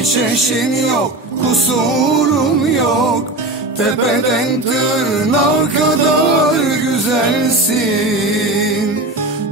Hiç eşin yok kusurum yok. Tepeden tırnağa kadar güzelsin.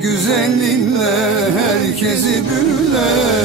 Güzelliğinle herkesi büyülersin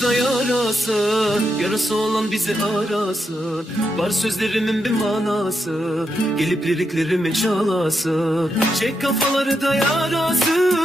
kafaları da yarasın Yarası olan bizi arasın Var sözlerimin bir manası Gelip liriklerimi çalasın Çek kafaları da yarasın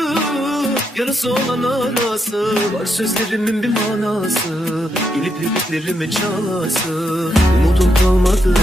Yarası olan arası. Var sözlerimin bir manası Gelip liriklerimi çalasın Umudum kalmadı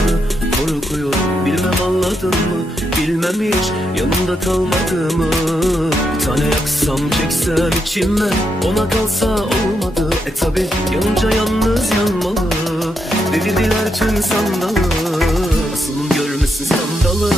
Korkuyorum bilmem anladın mı? Bilmem hiç yanımda kalmadı mı? Bir tane yaksam çeksem içime Ona kalsa olmadı E tabi yanınca yalnız yanmalı. Devirdiler tüm sandalı. Asılım görmesin skandalı.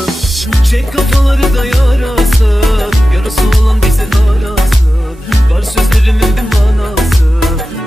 Çek kafaları da yarasın Yarası olan bizi arasın Var sözlerimin bir manası.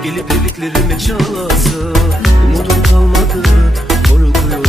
Gelip birliklerimi çalasın Umudum kalmadı Korkuyorum